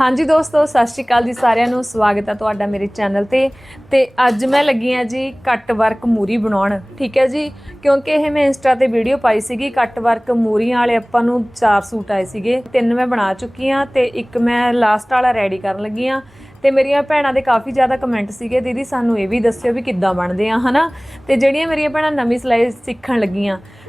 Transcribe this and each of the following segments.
ਹਾਂਜੀ ਦੋਸਤੋ, ਸਤਿ ਸ਼੍ਰੀ ਅਕਾਲ ਜੀ ਸਾਰਿਆਂ ਨੂੰ। ਸਵਾਗਤ ਹੈ ਤੁਹਾਡਾ ਮੇਰੇ ਚੈਨਲ ਤੇ। ਤੇ ਅੱਜ ਮੈਂ ਲੱਗੀ ਆ ਜੀ ਕੱਟ ਵਰਕ ਮੂਰੀ ਬਣਾਉਣ। ਠੀਕ ਹੈ ਜੀ? ਕਿਉਂਕਿ ਇਹ ਮੈਂ ਇੰਸਟਾ ਤੇ ਵੀਡੀਓ ਪਾਈ ਸੀਗੀ, ਕੱਟ ਵਰਕ ਮੂਰੀਆਂ ਵਾਲੇ ਆਪਾਂ ਨੂੰ ਚਾਰ ਸੂਟ ਆਏ ਸੀਗੇ। ਤਿੰਨ ਮੈਂ ਬਣਾ ਚੁੱਕੀ ਆ ਤੇ ਇੱਕ ਮੈਂ ਲਾਸਟ ਵਾਲਾ ਰੈਡੀ ਕਰਨ ਲੱਗੀ ਆ ਤੇ ਮੇਰੀਆਂ ਭੈਣਾਂ ਦੇ ਕਾਫੀ ਜ਼ਿਆਦਾ ਕਮੈਂਟ ਸੀਗੇ। ਦੀਦੀ ਸਾਨੂੰ ਇਹ ਵੀ ਦੱਸਿਓ ਵੀ ਕਿੱਦਾਂ ਬਣਦੇ ਆ, ਹਨਾ? ਤੇ ਜਿਹੜੀਆਂ ਮੇਰੀਆਂ ਭੈਣਾਂ ਨਵੀਂ ਸਿਲਾਈ ਸਿੱਖਣ ਲੱਗੀਆਂ,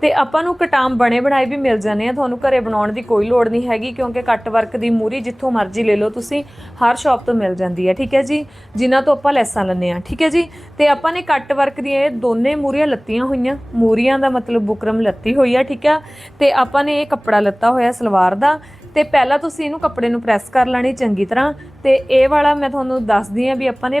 ਤੇ ਆਪਾਂ ਨੂੰ ਕਟਾਮ ਬਣੇ ਬਣਾਏ ਵੀ ਮਿਲ ਜਾਂਦੇ ਆ। ਤੁਹਾਨੂੰ ਘਰੇ ਬਣਾਉਣ ਦੀ ਕੋਈ ਲੋੜ ਨਹੀਂ ਹੈਗੀ, ਕਿਉਂਕਿ ਕੱਟ ਵਰਕ ਦੀ ਮੂਰੀ ਜਿੱਥੋਂ ਮਰਜ਼ੀ ਲੈ ਲਓ, ਤੁਸੀਂ ਹਰ ਸ਼ਾਪ ਤੋਂ ਮਿਲ ਜਾਂਦੀ ਹੈ ਠੀਕ ਹੈ ਜੀ? ਜਿਨ੍ਹਾਂ ਤੋਂ ਆਪਾਂ ਲੈਸਾਂ ਲੈਂਦੇ ਆ, ਠੀਕ ਹੈ ਜੀ? ਤੇ ਆਪਾਂ ਨੇ ਕੱਟ ਵਰਕ ਦੀਆਂ ਇਹ ਦੋਨੇ ਮੂਰੀਆਂ ਲੱਤੀਆਂ ਹੋਈਆਂ। ਮੂਰੀਆਂ ਦਾ ਮਤਲਬ ਬੁਕਰਮ ਲੱਤੀ ਹੋਈ ਆ, ਠੀਕ ਆ? ਤੇ ਆਪਾਂ ਨੇ ਇਹ ਕੱਪੜਾ ਲੱਤਾ ਹੋਇਆ ਸਲਵਾਰ ਦਾ ਤੇ ਪਹਿਲਾਂ ਤੁਸੀਂ ਇਹਨੂੰ ਕੱਪੜੇ ਨੂੰ ਪ੍ਰੈਸ ਕਰ ਲੈਣੀ ਚੰਗੀ ਤਰ੍ਹਾਂ ਤੇ ਇਹ ਵਾਲਾ ਮੈਂ ਤੁਹਾਨੂੰ ਦੱਸਦੀ ਆ ਵੀ ਆਪਾਂ ਨੇ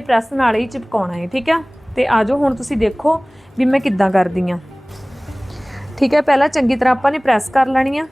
ਪ੍ਰੈਸ ਨਾਲ ਹੀ ਚਿਪਕਾਉਣਾ ਹੈ, ਠੀਕ ਆ? ਤੇ ਆਜੋ ਹੁਣ ਤੁਸੀਂ ਦੇਖੋ ਵੀ ਮੈਂ ਕਿੱਦਾਂ ਕਰਦੀ ਆ ਠੀਕ ਹੈ ਪਹਿਲਾਂ ਚੰਗੀ ਤਰ੍ਹਾਂ ਆਪਾਂ ਨੇ ਪ੍ਰੈਸ ਕਰ ਲੈਣੀ ਆ।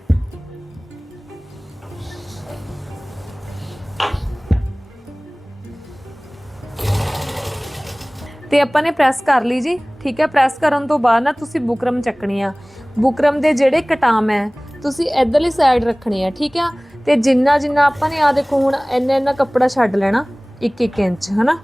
ਤੇ ਆਪਾਂ ਨੇ ਪ੍ਰੈਸ ਕਰ ਲਈ ਜੀ, ਠੀਕ ਹੈ ਪ੍ਰੈਸ ਕਰਨ ਤੋਂ ਬਾਅਦ ਨਾ ਤੁਸੀਂ ਬੁਕਰਮ ਚੱਕਣੀ ਆ। ਬੁਕਰਮ ਦੇ ਜਿਹੜੇ ਕਟਾਮ ਹੈ ਤੁਸੀਂ ਇਧਰਲੀ ਸਾਈਡ ਰੱਖਣੇ ਆ, ਠੀਕ ਆ? ਤੇ ਜਿੰਨਾ ਜਿੰਨਾ ਆਪਾਂ ਨੇ ਆ ਦੇਖੋ ਹੁਣ ਇੰਨਾ ਇੰਨਾ ਕੱਪੜਾ ਛੱਡ ਲੈਣਾ 1-1 ਇੰਚ, ਹਨਾ?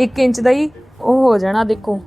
1 ਇੰਚ ਦਾ ਹੀ ਉਹ ਹੋ ਜਾਣਾ, ਦੇਖੋ।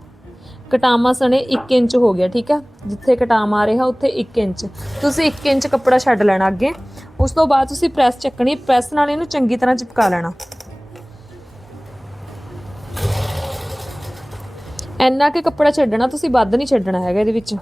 ਕਟਾਮਾ ਸਣੇ 1 ਇੰਚ ਹੋ ਗਿਆ, ਠੀਕ ਆ? ਜਿੱਥੇ ਕਟਾਮ ਆ ਰਿਹਾ ਉੱਥੇ 1 ਇੰਚ। ਤੁਸੀਂ 1 ਇੰਚ ਕੱਪੜਾ ਛੱਡ ਲੈਣਾ ਅੱਗੇ। ਉਸ ਤੋਂ ਬਾਅਦ ਤੁਸੀਂ ਪ੍ਰੈਸ ਚੱਕਣੀ, ਪ੍ਰੈਸ ਨਾਲ ਇਹਨੂੰ ਚੰਗੀ ਤਰ੍ਹਾਂ ਚਿਪਕਾ ਲੈਣਾ। ਇੰਨਾ ਕਿ ਕੱਪੜਾ ਛੱਡਣਾ, ਤੁਸੀਂ ਵੱਧ ਨਹੀਂ ਛੱਡਣਾ ਹੈਗਾ ਇਹਦੇ ਵਿੱਚ।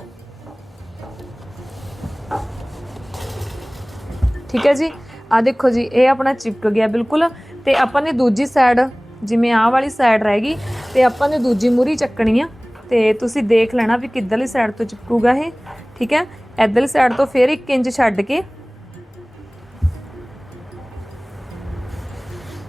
ਠੀਕ ਹੈ ਜੀ? ਆ ਦੇਖੋ ਜੀ, ਇਹ ਆਪਣਾ ਚਿਪਕ ਗਿਆ ਬਿਲਕੁਲ। ਤੇ ਆਪਾਂ ਨੇ ਦੂਜੀ ਸਾਈਡ ਜਿਵੇਂ ਆਹ ਵਾਲੀ ਸਾਈਡ ਰਹਿ ਗਈ, ਤੇ ਆਪਾਂ ਨੇ ਦੂਜੀ ਮੂਰੀ ਚੱਕਣੀ ਆ। ਤੇ ਤੁਸੀਂ ਦੇਖ ਲੈਣਾ ਵੀ ਕਿੱਧਰਲੀ ਸਾਈਡ ਤੋਂ ਚਿਪਕੂਗਾ ਇਹ, ਠੀਕ ਹੈ? ਇੱਧਰਲੀ ਸਾਈਡ ਤੋਂ ਫਿਰ 1 ਇੰਚ ਛੱਡ ਕੇ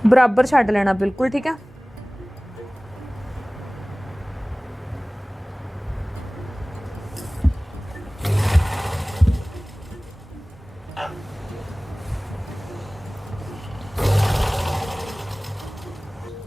ਬਰਾਬਰ ਛੱਡ ਲੈਣਾ ਬਿਲਕੁਲ, ਠੀਕ ਹੈ?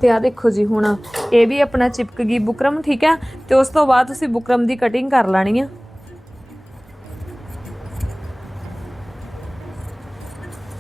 ਤੇ ਆ ਦੇਖੋ ਜੀ ਹੁਣ, ਇਹ ਵੀ ਆਪਣਾ ਚਿਪਕ ਗਈ ਬੁਕਰਮ, ਠੀਕ ਹੈ? ਤੇ ਉਸ ਤੋਂ ਬਾਅਦ ਤੁਸੀਂ ਬੁਕਰਮ ਦੀ ਕਟਿੰਗ ਕਰ ਲੈਣੀ ਆ।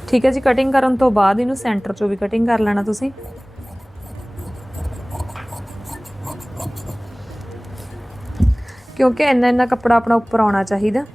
ਠੀਕ ਹੈ ਜੀ ਕਟਿੰਗ ਕਰਨ ਤੋਂ ਬਾਅਦ ਇਹਨੂੰ ਸੈਂਟਰ ਚੋਂ ਵੀ ਕਟਿੰਗ ਕਰ ਲੈਣਾ ਤੁਸੀਂ। ਕਿਉਂਕਿ ਇੰਨਾ ਇੰਨਾ ਕੱਪੜਾ ਆਪਣਾ ਉੱਪਰ ਆਉਣਾ ਚਾਹੀਦਾ।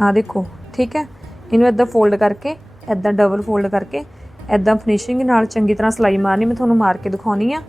ਆ ਦੇਖੋ, ਠੀਕ ਹੈ? ਇਹਨੂੰ ਇਦਾਂ ਫੋਲਡ ਕਰਕੇ ਇਦਾਂ ਡਬਲ ਫੋਲਡ ਕਰਕੇ ਇਦਾਂ ਫਿਨਿਸ਼ਿੰਗ ਨਾਲ ਚੰਗੀ ਤਰ੍ਹਾਂ ਸਲਾਈ ਮਾਰਨੀ, ਮੈਂ ਤੁਹਾਨੂੰ ਮਾਰ ਕੇ ਦਿਖਾਉਣੀ ਆ।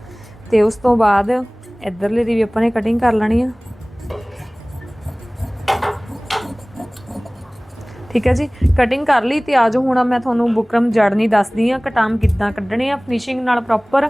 ਤੇ ਉਸ ਤੋਂ ਬਾਅਦ ਇਧਰਲੇ ਦੀ ਵੀ ਆਪਾਂ ਨੇ ਕਟਿੰਗ ਕਰ ਲੈਣੀ ਆ। ਠੀਕ ਹੈ ਜੀ? ਕਟਿੰਗ ਕਰ ਲਈ ਤੇ ਆਜੋ ਹੁਣ ਮੈਂ ਤੁਹਾਨੂੰ ਬੁਕਰਮ ਜੜਨੀ ਦੱਸਦੀ ਆ, ਕਟਾਮ ਕਿੱਦਾਂ ਕੱਢਣੇ ਆ ਫਿਨਿਸ਼ਿੰਗ ਨਾਲ ਪ੍ਰੋਪਰ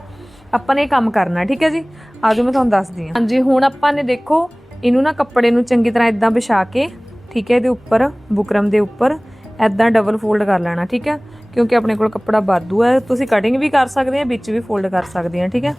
ਆਪਾਂ ਨੇ ਇਹ ਕੰਮ ਕਰਨਾ, ਠੀਕ ਹੈ ਜੀ? ਆਜੋ ਮੈਂ ਤੁਹਾਨੂੰ ਦੱਸਦੀ ਆ। ਹਾਂਜੀ, ਹੁਣ ਆਪਾਂ ਨੇ ਦੇਖੋ, ਇਹਨੂੰ ਨਾ ਕੱਪੜੇ ਨੂੰ ਚੰਗੀ ਤਰ੍ਹਾਂ ਇਦਾਂ ਵਿਛਾ ਕੇ, ਠੀਕ ਹੈ, ਇਹਦੇ ਉੱਪਰ, ਬੁਕਰਮ ਦੇ ਉੱਪਰ ਇਦਾਂ ਡਬਲ ਫੋਲਡ ਕਰ ਲੈਣਾ, ਠੀਕ ਹੈ? ਕਿਉਂਕਿ ਆਪਣੇ ਕੋਲ ਕੱਪੜਾ ਬਾਦੂ ਹੈ। ਤੁਸੀਂ ਕਟਿੰਗ ਵੀ ਕਰ ਸਕਦੇ ਆ, ਵਿੱਚ ਵੀ ਫੋਲਡ ਕਰ ਸਕਦੇ ਆ, ਠੀਕ ਹੈ?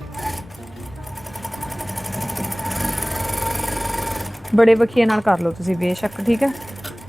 ਬੜੇ ਵਖੀਏ ਨਾਲ ਕਰ ਲਓ ਤੁਸੀਂ, ਬੇਸ਼ੱਕ, ਠੀਕ ਹੈ?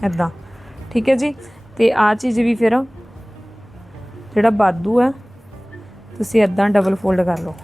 ਇਦਾਂ ਠੀਕ ਹੈ ਜੀ? ਤੇ ਆ ਚੀਜ਼ ਵੀ ਫਿਰ, ਜਿਹੜਾ ਬਾਦੂ ਹੈ, ਤੁਸੀਂ ਇਦਾਂ ਡਬਲ ਫੋਲਡ ਕਰ ਲਓ।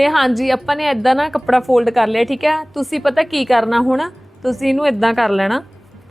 ਤੇ ਹਾਂਜੀ, ਆਪਾਂ ਨੇ ਇਦਾਂ ਨਾ ਕੱਪੜਾ ਫੋਲਡ ਕਰ ਲਿਆ, ਠੀਕ ਹੈ? ਤੁਸੀਂ ਪਤਾ ਕੀ ਕਰਨਾ ਹੁਣ? ਤੁਸੀਂ ਇਹਨੂੰ ਇਦਾਂ ਕਰ ਲੈਣਾ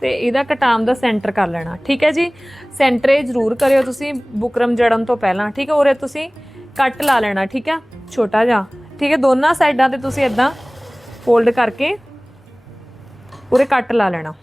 ਤੇ ਇਹਦਾ ਕਟਾਮ ਦਾ ਸੈਂਟਰ ਕਰ ਲੈਣਾ, ਠੀਕ ਹੈ ਜੀ? ਸੈਂਟਰ ਇਹ ਜ਼ਰੂਰ ਕਰਿਓ ਤੁਸੀਂ, ਬੁਕਰਮ ਜੜਨ ਤੋਂ ਪਹਿਲਾਂ, ਠੀਕ ਹੈ? ਉਰੇ ਤੁਸੀਂ ਕੱਟ ਲਾ ਲੈਣਾ, ਠੀਕ ਹੈ? ਛੋਟਾ ਜਿਹਾ, ਠੀਕ ਹੈ? ਦੋਨਾਂ ਸਾਈਡਾਂ ਤੇ ਤੁਸੀਂ ਇਦਾਂ ਫੋਲਡ ਕਰਕੇ ਉਰੇ ਕੱਟ ਲਾ ਲੈਣਾ।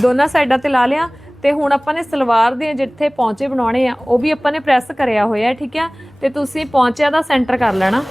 ਦੋਨਾਂ ਸਾਈਡਾਂ ਤੇ ਲਾ ਲਿਆ ਤੇ ਹੁਣ ਆਪਾਂ ਨੇ ਸਲਵਾਰ ਦੇ ਜਿੱਥੇ ਪੌਂਚੇ ਬਣਾਉਣੇ ਆ, ਉਹ ਵੀ ਆਪਾਂ ਨੇ ਪ੍ਰੈਸ ਕਰਿਆ ਹੋਇਆ ਠੀਕ ਹੈ ਤੇ ਤੁਸੀਂ ਪੌਂਚਿਆਂ ਦਾ ਸੈਂਟਰ ਕਰ ਲੈਣਾ।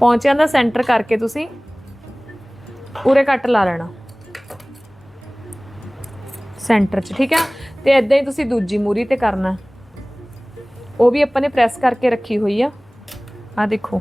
ਪੌਂਚਿਆਂ ਦਾ ਸੈਂਟਰ ਕਰਕੇ ਤੁਸੀਂ ਉਰੇ ਕੱਟ ਲਾ ਲੈਣਾ। ਸੈਂਟਰ 'ਚ, ਠੀਕ ਹੈ ਤੇ ਇਦਾਂ ਹੀ ਤੁਸੀਂ ਦੂਜੀ ਮੂਰੀ ਤੇ ਕਰਨਾ। ਉਹ ਵੀ ਆਪਾਂ ਨੇ ਪ੍ਰੈਸ ਕਰਕੇ ਰੱਖੀ ਹੋਈ ਆ। ਆ ਦੇਖੋ।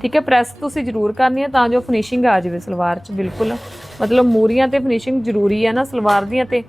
ਠੀਕ ਹੈ ਪ੍ਰੈਸ ਤੁਸੀਂ ਜ਼ਰੂਰ ਕਰਨੀ ਹੈ ਤਾਂ ਜੋ ਫਿਨਿਸ਼ਿੰਗ ਆ ਜਾਵੇ ਸਲਵਾਰ 'ਚ, ਬਿਲਕੁਲ। ਮਤਲਬ ਮੂਰੀਆਂ ਤੇ ਫਿਨਿਸ਼ਿੰਗ ਜ਼ਰੂਰੀ ਹੈ ਨਾ ਸਲਵਾਰ ਦੀਆਂ ਤੇ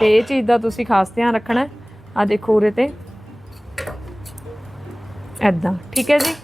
ਤੇ ਇਹ ਚੀਜ਼ ਦਾ ਤੁਸੀਂ ਖਾਸ ਧਿਆਨ ਰੱਖਣਾ ਆ ਦੇਖੋ ਉਰੇ ਤੇ। ਐਦਾਂ ਠੀਕ ਹੈ ਜੀ?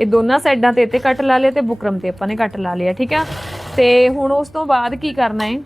ਇਹ ਦੋਨਾਂ ਸਾਈਡਾਂ ਤੇ ਤੇ ਕੱਟ ਲਾ ਲਿਆ ਤੇ ਬੁਕਰਮ ਤੇ ਆਪਾਂ ਨੇ ਕੱਟ ਲਾ ਲਿਆ, ਠੀਕ ਹੈ? ਤੇ ਹੁਣ ਉਸ ਤੋਂ ਬਾਅਦ ਕੀ ਕਰਨਾ ਹੈ?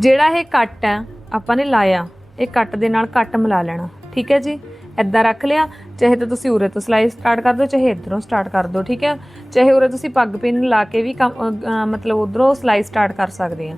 ਜਿਹੜਾ ਇਹ ਕੱਟ ਹੈ, ਆਪਾਂ ਨੇ ਲਾਇਆ, ਇਹ ਕੱਟ ਦੇ ਨਾਲ ਕੱਟ ਮਿਲਾ ਲੈਣਾ, ਠੀਕ ਹੈ ਜੀ? ਐਦਾਂ ਰੱਖ ਲਿਆ, ਚਾਹੇ ਤਾਂ ਤੁਸੀਂ ਉਰੇ ਤੋਂ ਸਿਲਾਈ ਸਟਾਰਟ ਕਰ ਦਿਓ, ਚਾਹੇ ਇਧਰੋਂ ਸਟਾਰਟ ਕਰ ਦਿਓ, ਠੀਕ ਹੈ? ਚਾਹੇ ਉਰੇ ਤੁਸੀਂ ਪੱਗ ਪਿੰਨ ਲਾ ਕੇ ਵੀ ਕੰਮ- ਮਤਲਬ ਉਧਰੋਂ ਸਿਲਾਈ ਸਟਾਰਟ ਕਰ ਸਕਦੇ ਆ।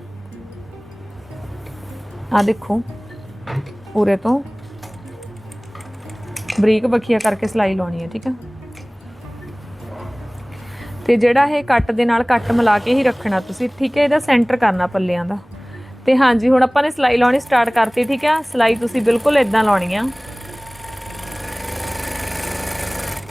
ਆ ਦੇਖੋ, ਉਰੇ ਤੋਂ ਬਰੀਕ ਬਖੀਆ ਕਰਕੇ ਸਿਲਾਈ ਲਾਉਣੀ ਹੈ, ਠੀਕ ਹੈ? ਤੇ ਜਿਹੜਾ ਇਹ ਕੱਟ ਦੇ ਨਾਲ ਕੱਟ ਮਿਲਾ ਕੇ ਹੀ ਰੱਖਣਾ ਤੁਸੀਂ, ਠੀਕ ਹੈ? ਇਹਦਾ ਸੈਂਟਰ ਕਰਨਾ ਪੱਲਿਆਂ ਦਾ। ਤੇ ਹਾਂਜੀ, ਹੁਣ ਆਪਾਂ ਨੇ ਸਿਲਾਈ ਲਾਉਣੀ ਸਟਾਰਟ ਕਰਤੀ, ਠੀਕ ਹੈ? ਸਿਲਾਈ ਤੁਸੀਂ ਬਿਲਕੁਲ ਇਦਾਂ ਲਾਉਣੀ ਆ।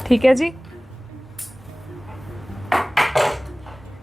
ਠੀਕ ਹੈ ਜੀ?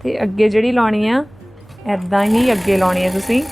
ਤੇ ਅੱਗੇ ਜਿਹੜੀ ਲਾਉਣੀ ਆ ਇਦਾਂ ਹੀ ਅੱਗੇ ਲਾਉਣੀ ਹੈ ਤੁਸੀਂ।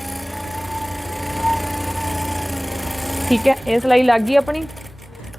ਠੀਕ ਹੈ, ਇਹ ਸਲਾਈ ਲੱਗ ਗਈ ਆਪਣੀ।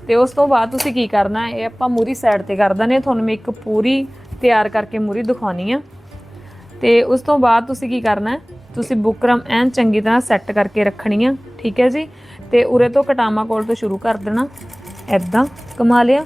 ਤੇ ਉਸ ਤੋਂ ਬਾਅਦ ਤੁਸੀਂ ਕੀ ਕਰਨਾ, ਇਹ ਆਪਾਂ ਮੂਰੀ ਸਾਈਡ ਤੇ ਕਰ ਦਨੇ ਤੁਹਾਨੂੰ ਮੈਂ ਇੱਕ ਪੂਰੀ ਤਿਆਰ ਕਰਕੇ ਮੂਰੀ ਦਿਖਾਉਣੀ ਆ। ਤੇ ਉਸ ਤੋਂ ਬਾਅਦ ਤੁਸੀਂ ਕੀ ਕਰਨਾ, ਤੁਸੀਂ ਬੁਕਰਮ ਐਨ ਚੰਗੀ ਤਰ੍ਹਾਂ ਸੈੱਟ ਕਰਕੇ ਰੱਖਣੀ ਆ। ਠੀਕ ਹੈ ਜੀ? ਤੇ ਉਰੇ ਤੋਂ ਕਟਾਮਾ ਕੋਲ ਤੋਂ ਸ਼ੁਰੂ ਕਰ ਦੇਣਾ। ਐਦਾਂ ਕਮਾ ਲਿਆ।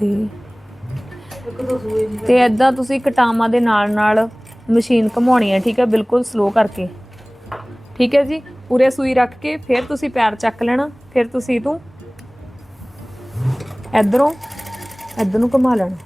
ਦੇ। ਤੇ ਐਦਾਂ ਤੁਸੀਂ ਕਟਾਮਾ ਦੇ ਨਾਲ ਨਾਲ ਮਸ਼ੀਨ ਘਮਾਉਣੀ ਹੈ, ਠੀਕ ਹੈ? ਬਿਲਕੁਲ ਸਲੋ ਕਰਕੇ। ਠੀਕ ਹੈ ਜੀ? ਉਰੇ ਸੂਈ ਰੱਖ ਕੇ ਫਿਰ ਤੁਸੀਂ ਪੈਰ ਚੱਕ ਲੈਣਾ, ਫਿਰ ਤੁਸੀਂ ਤੂੰ ਇਧਰੋਂ, ਇਧਰ ਨੂੰ ਘੁਮਾ ਲੈਣਾ।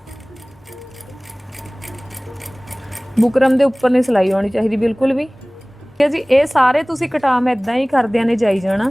ਬੁਕਰਮ ਦੇ ਉੱਪਰ ਨਹੀਂ ਸਲਾਈ ਹੋਣੀ ਚਾਹੀਦੀ, ਬਿਲਕੁਲ ਵੀ। ਠੀਕ ਹੈ ਜੀ? ਇਹ ਸਾਰੇ ਤੁਸੀਂ ਕਟਾਮ ਇਦਾਂ ਹੀ ਕਰਦਿਆਂ ਨੇ ਜਾਈ ਜਾਣਾ।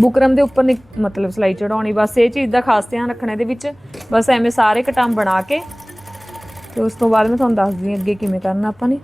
ਬੁਕਰਮ ਦੇ ਉੱਪਰ ਨਹੀਂ ਮਤਲਬ ਸਲਾਈ ਚੜਾਉਣੀ, ਬਸ ਇਹ ਚੀਜ਼ ਦਾ ਖਾਸ ਧਿਆਨ ਰੱਖਣਾ ਇਹਦੇ ਵਿੱਚ। ਬਸ ਐਵੇਂ ਸਾਰੇ ਕਟਾਮ ਬਣਾ ਕੇ ਤੇ ਉਸ ਤੋਂ ਬਾਅਦ ਮੈਂ ਤੁਹਾਨੂੰ ਦੱਸਦੀ ਹਾਂ ਅੱਗੇ ਕਿਵੇਂ ਕਰਨਾ ਆਪਾਂ ਨੇ।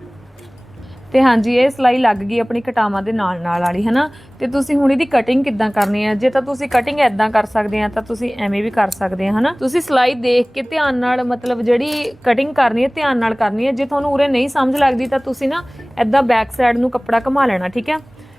ਤੇ ਹਾਂਜੀ, ਇਹ ਸਲਾਈ ਲੱਗ ਗਈ ਆਪਣੀ ਕਟਾਵਾਂ ਦੇ ਨਾਲ ਨਾਲ ਵਾਲੀ, ਹਨਾ? ਤੇ ਤੁਸੀਂ ਹੁਣ ਇਹਦੀ ਕਟਿੰਗ ਕਿੱਦਾਂ ਕਰਨੀ ਹੈ? ਜੇ ਤਾਂ ਤੁਸੀਂ ਕਟਿੰਗ ਐਦਾਂ ਕਰ ਸਕਦੇ ਆ ਤਾਂ ਤੁਸੀਂ ਐਵੇਂ ਵੀ ਕਰ ਸਕਦੇ ਆ ਹਨਾ? ਤੁਸੀਂ ਸਲਾਈ ਦੇਖ ਕੇ ਧਿਆਨ ਨਾਲ, ਮਤਲਬ ਜਿਹੜੀ ਕਟਿੰਗ ਕਰਨੀ ਹੈ, ਧਿਆਨ ਨਾਲ ਕਰਨੀ ਹੈ। ਜੇ ਤੁਹਾਨੂੰ ਉਰੇ ਨਹੀਂ ਸਮਝ ਲੱਗਦੀ, ਤਾਂ ਤੁਸੀਂ ਨਾ ਐਦਾਂ ਬੈਕ ਸਾਈਡ ਨੂੰ ਕੱਪੜਾ ਘੁਮਾ ਲੈਣਾ, ਠੀਕ ਹੈ?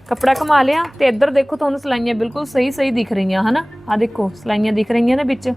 ਕੱਪੜਾ ਘੁਮਾ ਲਿਆ ਤੇ ਇੱਧਰ ਦੇਖੋ ਤੁਹਾਨੂੰ ਸਲਾਈਆਂ ਬਿਲਕੁਲ ਸਹੀ ਸਹੀ ਦਿਖ ਰਹੀਆਂ, ਹਨਾ? ਆ ਦੇਖੋ, ਸਲਾਈਆਂ ਦਿਖ ਰਹੀਆਂ ਨੇ ਵਿੱਚ।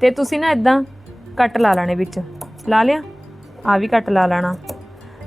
ਤੇ ਤੁਸੀਂ ਨਾ ਐਦਾਂ ਕੱਟ ਲਾ ਲੈਣੇ ਵਿੱਚ। ਲਾ ਲਿਆ? ਆ ਵੀ ਕੱਟ ਲਾ ਲੈਣਾ।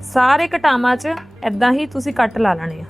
ਸਾਰੇ ਕਟਾਵਾਂ 'ਚ ਐਦਾਂ ਹੀ ਤੁਸੀਂ ਕੱਟ ਲਾ ਲੈਣੇ ਆ।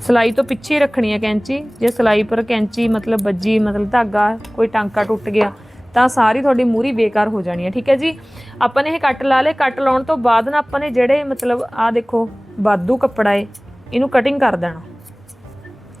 ਸਲਾਈ ਤੋਂ ਪਿੱਛੇ ਰੱਖਣੀ ਹੈ ਕੈਂਚੀ। ਜੇ ਸਲਾਈ ਪਰ ਕੈਂਚੀ ਮਤਲਬ ਵੱਜੀ, ਮਤਲਬ ਧਾਗਾ, ਕੋਈ ਟਾਂਕਾ ਟੁੱਟ ਗਿਆ ਤਾਂ ਸਾਰੀ ਤੁਹਾਡੀ ਮੂਰੀ ਬੇਕਾਰ ਹੋ ਜਾਣੀ ਹੈ, ਠੀਕ ਹੈ ਜੀ? ਆਪਾਂ ਨੇ ਇਹ ਕੱਟ ਲਾ ਲਏ, ਕੱਟ ਲਾਉਣ ਤੋਂ ਬਾਅਦ ਨਾ ਆਪਾਂ ਨੇ ਜਿਹੜੇ ਮਤਲਬ ਆ ਦੇਖੋ ਬਾਦੂ ਕੱਪੜਾ ਏ, ਇਹਨੂੰ ਕਟਿੰਗ ਕਰ ਦੇਣਾ।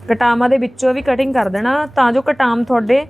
ਕਟਾਮਾਂ ਦੇ ਵਿੱਚੋਂ ਵੀ ਕਟਿੰਗ ਕਰ ਦੇਣਾ, ਤਾਂ ਜੋ ਕਟਾਮ ਤੁਹਾਡੇ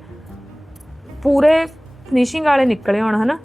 ਪੂਰੇ ਫਿਨਿਸ਼ਿੰਗ ਵਾਲੇ ਨਿਕਲੇ ਹੋਣ, ਹਨਾ?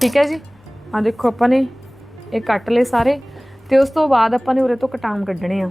ਠੀਕ ਹੈ ਜੀ? ਆ ਦੇਖੋ ਆਪਾਂ ਨੇ ਇਹ ਕੱਟ ਲਏ ਸਾਰੇ। ਤੇ ਉਸ ਤੋਂ ਬਾਅਦ ਆਪਾਂ ਨੇ ਉਰੇ ਤੋਂ ਕਟਾਮ ਕੱਢਣੇ ਆ।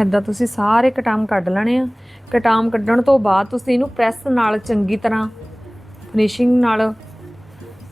ਇੱਦਾਂ ਤੁਸੀਂ ਸਾਰੇ ਕਟਾਮ ਕੱਢ ਲੈਣੇ ਆ। ਕਟਾਮ ਕੱਢਣ ਤੋਂ ਬਾਅਦ ਤੁਸੀਂ ਇਹਨੂੰ ਪ੍ਰੈਸ ਨਾਲ ਚੰਗੀ ਤਰ੍ਹਾਂ ਫਿਨਿਸ਼ਿੰਗ ਨਾਲ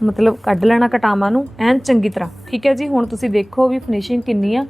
ਮਤਲਬ ਕੱਢ ਲੈਣਾ ਕਟਾਮਾਂ ਨੂੰ, ਐਨ ਚੰਗੀ ਤਰ੍ਹਾਂ। ਠੀਕ ਹੈ ਜੀ? ਹੁਣ ਤੁਸੀਂ ਦੇਖੋ ਵੀ ਫਿਨਿਸ਼ਿੰਗ ਕਿੰਨੀ ਆ।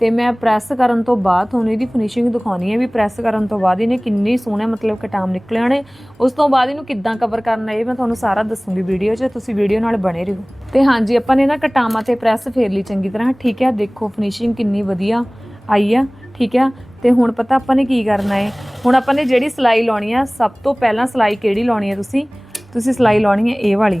ਤੇ ਮੈਂ ਪ੍ਰੈਸ ਕਰਨ ਤੋਂ ਬਾਅਦ ਤੁਹਾਨੂੰ ਇਹਦੀ ਫਿਨਿਸ਼ਿੰਗ ਦਿਖਾਉਣੀ ਹੈ ਵੀ ਪ੍ਰੈਸ ਕਰਨ ਤੋਂ ਬਾਅਦ ਇਹਨੇ ਕਿੰਨੀ ਸੋਹਣੇ ਮਤਲਬ ਕਟਾਮ ਨਿਕਲਿਆ ਆਣੇ ਉਸ ਤੋਂ ਬਾਅਦ ਇਹਨੂੰ ਕਿੱਦਾਂ ਕਵਰ ਕਰਨਾ ਇਹ ਮੈਂ ਤੁਹਾਨੂੰ ਸਾਰਾ ਦੱਸੂਗੀ ਵੀਡੀਓ 'ਚ। ਤੁਸੀਂ ਵੀਡੀਓ ਨਾਲ ਬਣੇ ਰਹੋ। ਤੇ ਹਾਂਜੀ, ਆਪਾਂ ਨੇ ਨਾ ਕਟਾਮਾਂ ਤੇ ਪ੍ਰੈਸ ਫੇਰ ਲਈ ਚੰਗੀ ਤਰ੍ਹਾਂ। ਠੀਕ ਹੈ? ਦੇਖੋ ਫਿਨਿਸ਼ਿੰਗ ਕਿੰਨੀ ਵਧੀਆ ਆਈ ਆ। ਠੀਕ ਹੈ? ਤੇ ਹੁਣ ਪਤਾ ਆਪਾਂ ਨੇ ਕੀ ਕਰਨਾ ਹੈ ਹੁਣ ਆਪਾਂ ਨੇ ਜਿਹੜੀ ਸਲਾਈ ਲਾਉਣੀ ਆ, ਸਭ ਤੋਂ ਪਹਿਲਾਂ ਸਲਾਈ ਕਿਹੜੀ ਲਾਉਣੀ ਹੈ ਤੁਸੀਂ? ਤੁਸੀਂ ਸਲਾਈ ਲਾਉਣੀ ਹੈ ਇਹ ਵਾਲੀ।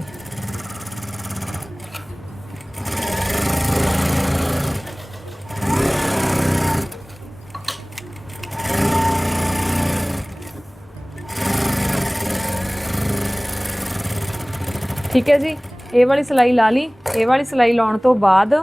ਠੀਕ ਹੈ ਜੀ, ਇਹ ਵਾਲੀ ਸਲਾਈ ਲਾ ਲਈ, ਇਹ ਵਾਲੀ ਸਲਾਈ ਲਾਉਣ ਤੋਂ ਬਾਅਦ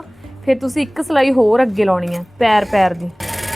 ਫਿਰ ਤੁਸੀਂ ਇੱਕ ਸਲਾਈ ਹੋਰ ਅੱਗੇ ਲਾਉਣੀ ਹੈ, ਪੈਰ ਪੈਰ ਦੀ।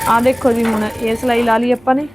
ਆਹ ਦੇਖੋ ਜੀ, ਹੁਣ ਇਹ ਸਲਾਈ ਲਾ ਲਈ ਆਪਾਂ ਨੇ।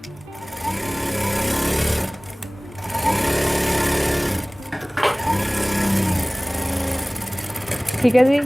ਠੀਕ ਹੈ ਜੀ,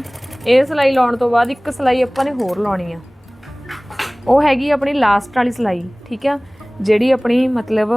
ਇਹ ਸਲਾਈ ਲਾਉਣ ਤੋਂ ਬਾਅਦ ਇੱਕ ਸਲਾਈ ਆਪਾਂ ਨੇ ਹੋਰ ਲਾਉਣੀ ਆ। ਉਹ ਹੈਗੀ ਆਪਣੀ ਲਾਸਟ ਵਾਲੀ ਸਲਾਈ, ਠੀਕ ਆ, ਜਿਹੜੀ ਆਪਣੀ ਮਤਲਬ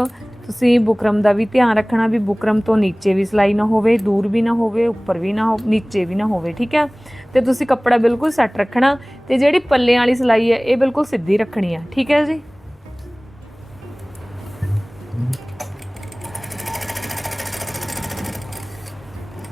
ਤੁਸੀਂ ਬੁਕਰਮ ਦਾ ਵੀ ਧਿਆਨ ਰੱਖਣਾ ਵੀ ਬੁਕਰਮ ਤੋਂ ਨੀਚੇ ਵੀ ਸਲਾਈ ਨਾ ਹੋਵੇ, ਦੂਰ ਵੀ ਨਾ ਹੋਵੇ, ਉੱਪਰ ਵੀ ਨਾ ਹੋਵੇ ਨੀਚੇ ਵੀ ਨਾ ਹੋਵੇ, ਠੀਕ ਹੈ ਤੇ ਤੁਸੀਂ ਕੱਪੜਾ ਬਿਲਕੁਲ ਸੈੱਟ ਰੱਖਣਾ ਤੇ ਜਿਹੜੀ ਪੱਲੇ ਵਾਲੀ ਸਲਾਈ ਹੈ, ਇਹ ਬਿਲਕੁਲ ਸਿੱਧੀ ਰੱਖਣੀ ਹੈ ਠੀਕ ਹੈ ਜੀ?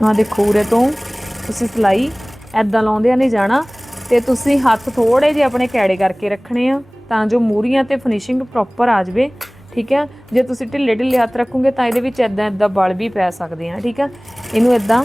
ਆ ਦੇਖੋ ਉਰੇ ਤੋਂ ਤੁਸੀਂ ਸਲਾਈ ਐਦਾਂ ਲਾਉਂਦਿਆਂ ਨਹੀਂ ਜਾਣਾ ਤੇ ਤੁਸੀਂ ਹੱਥ ਥੋੜੇ ਜਿਹਾ ਆਪਣੇ ਕੈੜੇ ਕਰਕੇ ਰੱਖਣੇ ਆ ਤਾਂ ਜੋ ਮੂਰੀਆਂ ਤੇ ਫਿਨਿਸ਼ਿੰਗ ਪ੍ਰੋਪਰ ਆ ਜਾਵੇ। ਠੀਕ ਹੈ? ਜੇ ਤੁਸੀਂ ਢਿੱਲੇ ਢਿੱਲੇ ਹੱਥ ਰੱਖੋਗੇ ਤਾਂ ਇਹਦੇ ਵਿੱਚ ਐਦਾਂ ਐਦਾਂ ਬਲ ਵੀ ਪੈ ਸਕਦੇ ਆ, ਠੀਕ ਹੈ? ਇਹਨੂੰ ਐਦਾਂ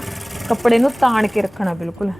ਕੱਪੜੇ ਨੂੰ ਤਾਣ ਕੇ ਰੱਖਣਾ ਬਿਲਕੁਲ।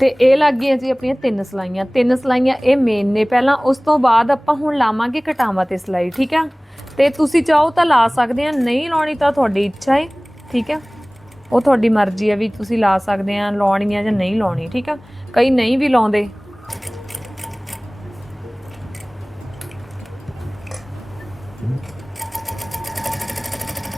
ਤੇ ਇਹ ਲੱਗ ਗਈਆਂ ਜੀ ਆਪਣੀਆਂ ਤਿੰਨ ਸਲਾਈਆਂ। ਤਿੰਨ ਸਲਾਈਆਂ ਇਹ ਮੇਨ ਨੇ। ਪਹਿਲਾਂ ਉਸ ਤੋਂ ਬਾਅਦ ਆਪਾਂ ਹੁਣ ਲਾਵਾਂਗੇ ਕਟਾਵਾਂ ਤੇ ਸਲਾਈ, ਠੀਕ ਆ ਤੇ ਤੁਸੀਂ ਚਾਹੋ ਤਾਂ ਲਾ ਸਕਦੇ ਆ, ਨਹੀਂ ਲਾਉਣੀ ਤਾਂ ਤੁਹਾਡੀ ਇੱਛਾ ਹੈ ਠੀਕ ਆ ਉਹ ਤੁਹਾਡੀ ਮਰਜ਼ੀ ਹੈ ਵੀ ਤੁਸੀਂ ਲਾ ਸਕਦੇ ਆ, ਲਾਉਣੀ ਆ ਜਾਂ ਨਹੀਂ ਲਾਉਣੀ, ਠੀਕ ਆ? ਕਈ ਨਹੀਂ ਵੀ ਲਾਉਂਦੇ।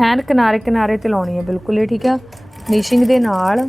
ਐਨ ਕਿਨਾਰੇ ਕਿਨਾਰੇ ਤੇ ਲਾਉਣੀ ਹੈ ਬਿਲਕੁਲ ਇਹ ਠੀਕ ਆ? ਫਿਨਿਸ਼ਿੰਗ ਦੇ ਨਾਲ।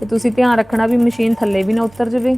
ਤੇ ਤੁਸੀਂ ਧਿਆਨ ਰੱਖਣਾ ਵੀ ਮਸ਼ੀਨ ਥੱਲੇ ਵੀ ਨਾ ਉਤਰ ਜਾਵੇ।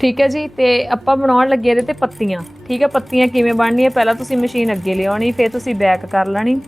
ਠੀਕ ਹੈ ਜੀ, ਤੇ ਆਪਾਂ ਬਣਾਉਣ ਲੱਗੇ ਇਹਦੇ ਤੇ ਪੱਤੀਆਂ। ਠੀਕ ਹੈ, ਪੱਤੀਆਂ ਕਿਵੇਂ ਬਣਨੀਆਂ? ਪਹਿਲਾਂ ਤੁਸੀਂ ਮਸ਼ੀਨ ਅੱਗੇ ਲਿਆਉਣੀ, ਫਿਰ ਤੁਸੀਂ ਬੈਕ ਕਰ ਲੈਣੀ।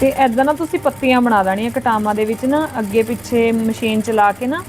ਤੇ ਐਦਾਂ ਨਾ ਤੁਸੀਂ ਪੱਤੀਆਂ ਬਣਾ ਲੈਣੀਆਂ ਕਟਾਮਾਂ ਦੇ ਵਿੱਚ ਨਾ, ਅੱਗੇ ਪਿੱਛੇ ਮਸ਼ੀਨ ਚਲਾ ਕੇ ਨਾ।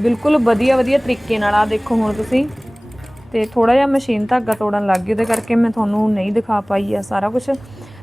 ਬਿਲਕੁਲ ਵਧੀਆ ਵਧੀਆ ਤਰੀਕੇ ਨਾਲ ਆ ਦੇਖੋ ਹੁਣ ਤੁਸੀਂ। ਤੇ ਥੋੜਾ ਜਿਹਾ ਮਸ਼ੀਨ ਧਾਗਾ ਤੋੜਨ ਲੱਗ ਗਈ ਉਹਦੇ ਕਰਕੇ ਮੈਂ ਤੁਹਾਨੂੰ ਨਹੀਂ ਦਿਖਾ ਪਾਈ ਆ ਸਾਰਾ ਕੁਝ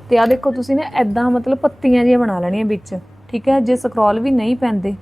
ਤੇ ਆ ਦੇਖੋ ਤੁਸੀਂ ਨਾ ਐਦਾਂ ਮਤਲਬ ਪੱਤੀਆਂ ਜਿਹੀਆਂ ਬਣਾ ਲੈਣੀਆਂ ਵਿੱਚ। ਠੀਕ ਹੈ, ਜੇ ਸਕਰੋਲ ਵੀ ਨਹੀਂ ਪੈਂਦੇ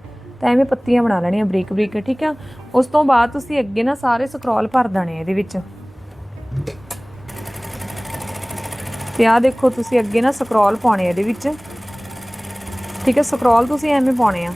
ਤਾਂ ਐਵੇਂ ਪੱਤੀਆਂ ਬਣਾ ਲੈਣੀਆਂ ਬਰੀਕ ਬਰੀਕ, ਠੀਕ ਆ? ਉਸ ਤੋਂ ਬਾਅਦ ਤੁਸੀਂ ਅੱਗੇ ਨਾ ਸਾਰੇ ਸਕਰੋਲ ਭਰ ਦੇਣੇ ਇਹਦੇ ਵਿੱਚ। ਤੇ ਆ ਦੇਖੋ ਤੁਸੀਂ ਅੱਗੇ ਨਾ ਸਕਰੋਲ ਪਾਉਣੇ ਇਹਦੇ ਵਿੱਚ। ਠੀਕ ਹੈ ਸਕਰੋਲ ਤੁਸੀਂ ਐਵੇਂ ਪਾਉਣੇ ਆ।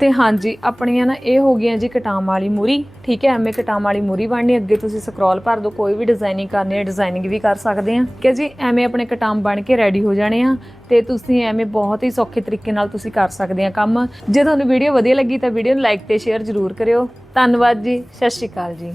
ਤੇ ਹਾਂਜੀ, ਆਪਣੀਆਂ ਨਾ ਇਹ ਹੋ ਗਈਆਂ ਜੀ ਕਟਾਮ ਵਾਲੀ ਮੂਰੀ, ਠੀਕ ਹੈ, ਐਵੇਂ ਕਟਾਮ ਵਾਲੀ ਮੂਰੀ ਬਣਨੀ ਅੱਗੇ ਤੁਸੀਂ ਸਕਰੋਲ ਭਰ ਦਿਓ, ਕੋਈ ਵੀ ਡਿਜ਼ਾਈਨਿੰਗ ਕਰਨੀ ਹੈ ਡਿਜ਼ਾਈਨਿੰਗ ਵੀ ਕਰ ਸਕਦੇ ਆ ਕਿ ਜੀ ਐਵੇਂ ਆਪਣੇ ਕਟਾਮ ਬਣ ਕੇ ਰੈਡੀ ਹੋ ਜਾਣੇ ਆ ਤੇ ਤੁਸੀਂ ਐਵੇਂ ਬਹੁਤ ਹੀ ਸੌਖੇ ਤਰੀਕੇ ਨਾਲ ਤੁਸੀਂ ਕਰ ਸਕਦੇ ਆ ਕੰਮ। ਜੇ ਤੁਹਾਨੂੰ ਵੀਡੀਓ ਵਧੀਆ ਲੱਗੀ ਤਾਂ ਵੀਡੀਓ ਨੂੰ ਲਾਈਕ ਤੇ ਸ਼ੇਅਰ ਜ਼ਰੂਰ ਕਰਿਓ। ਧੰਨਵਾਦ ਜੀ, ਸਤਿ ਸ਼੍ਰੀ ਅਕਾਲ ਜੀ।